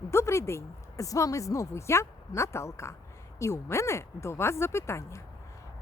Добрий день! З вами знову я, Наталка. І у мене до вас запитання.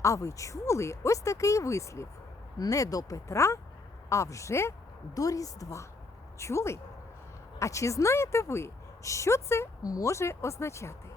А ви чули ось такий вислів: не до Петра, а вже до Різдва. Чули? А чи знаєте ви, що це може означати?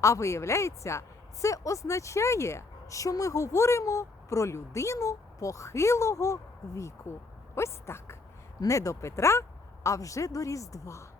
А виявляється, це означає, що ми говоримо про людину похилого віку. Ось так. Не до Петра, а вже до Різдва.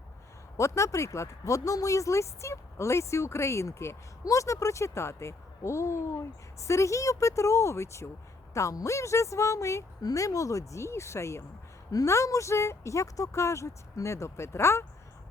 От, наприклад, в одному із листів Лесі Українки можна прочитати: Ой, Сергію Петровичу, та ми вже з вами не молодішаємо. Нам уже, як то кажуть, не до Петра,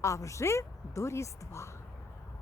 а вже до Різдва.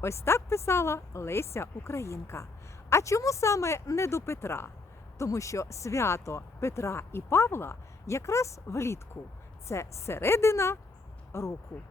Ось так писала Леся Українка. А чому саме не до Петра? Тому що свято Петра і Павла якраз влітку це середина року.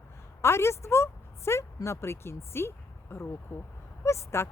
А Різдво це наприкінці року. Ось так.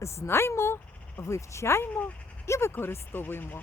Знаймо, вивчаймо і використовуємо.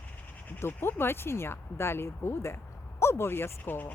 До побачення! Далі буде обов'язково!